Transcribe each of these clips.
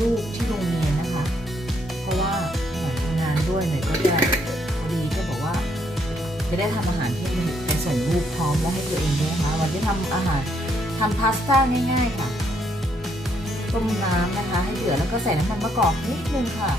ลูกที่โรงเรียนนะคะ เพราะว่าหน่อยทำงานด้วยหน่อยก็จะพอดีก็บอกว่า จะได้ทำอาหารที่ไปส่งลูกพร้อมแล้วให้ตัวเองด้วยนะคะวันที่ทำอาหารทำพาสต้าง่าย ๆ ค่ะต้มน้ำนะคะ ให้เดือดแล้วก็ใส่น้ำมันมะกอกนิดนึงค่ะ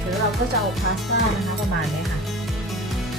เดี๋ยวเราก็จะเอาพาสต้านะคะประมาณนี้ค่ะ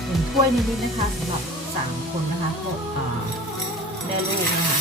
หนึ่งถ้วยนิดๆนะคะสำหรับสามคนนะคะพวกแม่ลูกนะคะ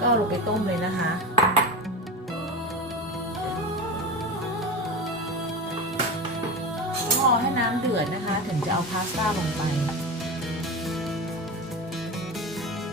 ก็ลงไปต้มเลยนะคะ อให้น้ำเดือดนะคะ ถึงจะเอาพาสต้าลงไป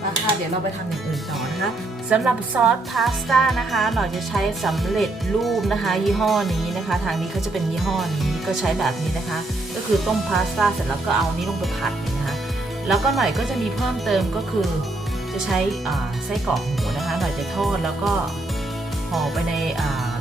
มาค่ะเดี๋ยวเราไปทำอย่างอื่นต่อนะคะสำหรับซอสพาสต้านะคะเราจะใช้สำเร็จรูปนะคะ ยี่ห้อนี้นะคะ ทางนี้เขาจะเป็นยี่ห้อนี้ก็ใช้แบบนี้นะคะ ก็คือต้มพาสต้าเสร็จแล้วก็เอานี้ลงไปผัดนะคะ แล้วก็หน่อยก็จะมีเพิ่มเติมก็คือ จะใช้ไส้กรอกหมูนะคะ หน่อยจะทอดแล้วก็ห่อไปใน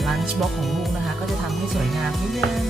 ลันช์บ็อกของลูกนะคะ ก็จะทำให้สวยงามนิดนึง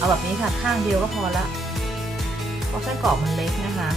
เอาแบบนี้ค่ะข้างเดียวก็พอละเพราะไส้กรอกมันเล็กนะคะ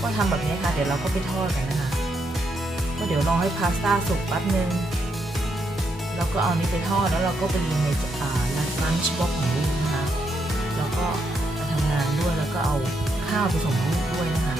ก็ทำแบบนี้ค่ะ เดี๋ยวเราก็ไปทอดกันนะคะ ก็เดี๋ยวรอให้พาสต้าสุกแป๊บนึงแล้วก็เอานี้ไปทอดแล้วเราก็ไปยิงในอ่าลันช์บ็อกของลูกนะคะ แล้วก็มาทำงานด้วยแล้วก็เอาข้าวไปส่งลูกด้วยนะคะ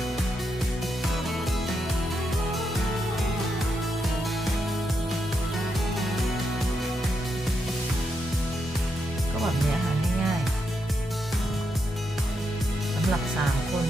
หรับสามคน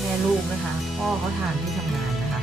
แม่ลูกนะคะ พ่อเขาทานที่ทำงานนะคะ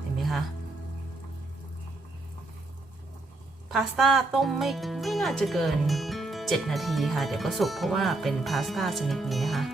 เห็นไหมคะ พาสต้าต้มไม่ไม่น่าจะเกิน 7 นาทีค่ะ เดี๋ยวก็สุกเพราะว่าเป็นพาสต้าชนิดนี้นะคะ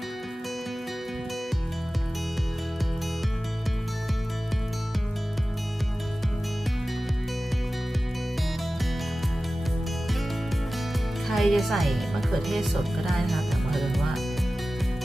ครจะใส่มะเขือเทศสดก็ได้นะคะแต่มาเอิญว่า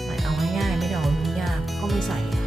ใส่เอาง่ายๆไม่ได้เอายุ่งยากก็ไม่ใส่ค่ะ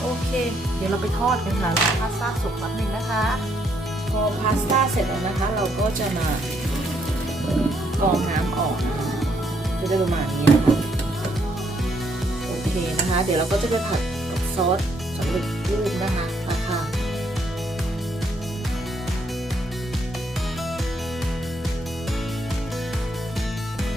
โอเค เดี๋ยวเราไปทอดกันค่ะพาสต้าสุกแป๊บนึงนะคะ พอพาสต้าเสร็จแล้วนะคะ เราก็จะมากรองน้ำออกนะคะจะได้ประมาณนี้นะคะโอเคนะคะ เดี๋ยวเราก็จะไปผัดกับซอสสำเร็จรูปนะคะ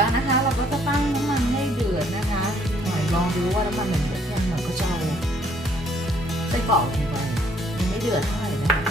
แล้วนะคะ เราก็จะตั้งน้ำมันให้เดือดนะคะหน่อยลองดูว่าน้ำมันมันเดือดยังหน่อยก็จะเอาไส้กรอกลงไปยังไม่เดือดเท่าไหร่นะคะ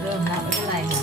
เริ่มแล้วไม่เป็นไรค่ะ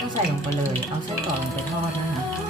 ก็ใส่ลงไปเลย เอาไส้กรอกลงไปทอดนะคะ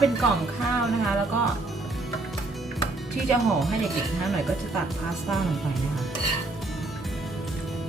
เป็นกล่องข้าวนะคะ แล้วก็ที่จะห่อให้เด็กๆนะหน่อยก็จะตักพาสต้าลงไปนะคะ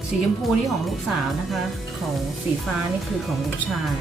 สีชมพูนี่ของลูกสาวนะคะ ของสีฟ้านี่คือของลูกชาย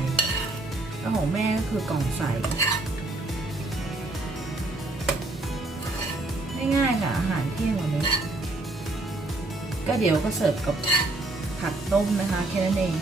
แล้วของแม่ก็คือกล่องใสง่ายๆค่ะอาหารเที่ยงวันนี้ ก็เดี๋ยวก็เสิร์ฟกับผักต้มนะคะแค่นั้นเอง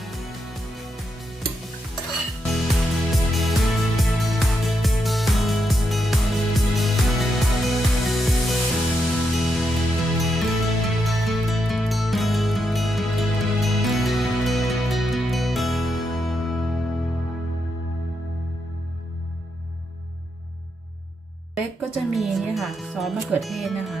จะมีนี่ค่ะ ซอสมะเขือเทศนะคะ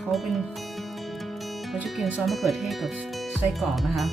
เขาเป็นเขาจะกินซอสมะเขือเทศกับไส้กรอกนะคะ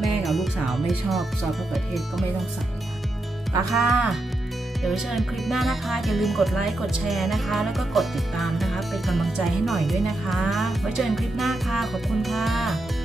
แม่กับลูกสาวไม่ชอบซอสมะเขือเทศก็ไม่ต้องใส่ค่ะตาค่ะ เดี๋ยวเชิญคลิปหน้านะคะ อย่าลืมกดไลค์ กดแชร์นะคะ แล้วก็กดติดตามนะคะ เป็นกำลังใจให้หน่อยด้วยนะคะ ไว้เจอกันคลิปหน้าค่ะ ขอบคุณค่ะ